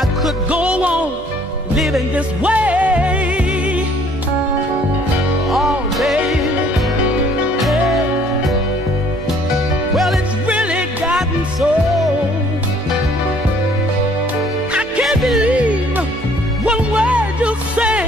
I could go on living this way. Well, it's really gotten so. I can't believe one word you say.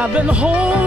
I've been holding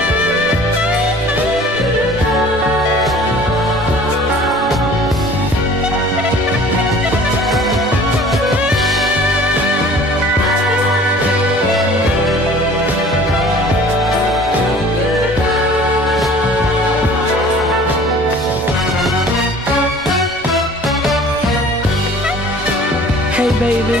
baby,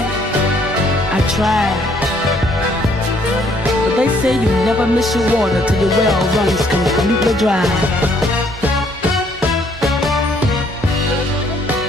I tried. But they say you never miss your water till your well runs completely dry.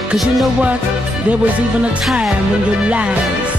Cause you know what? There was even a time when your lies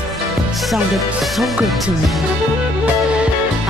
sounded so good to me.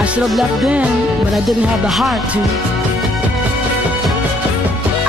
I should have left then, but I didn't have the heart to.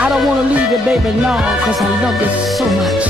I don't wanna leave you, baby, no, cause I love you so much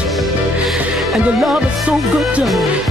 and your love is so good to me.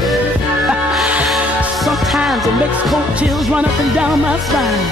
Sometimes it makes cold chills run up and down my spine.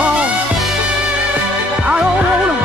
Oh, I don't wanna,